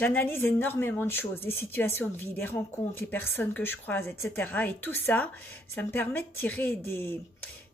J'analyse énormément de choses, les situations de vie, les rencontres, les personnes que je croise, etc. Et tout ça, ça me permet de tirer des,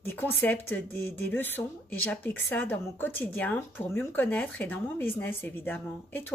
des concepts, des, des leçons et j'applique ça dans mon quotidien pour mieux me connaître et dans mon business évidemment. Et toi?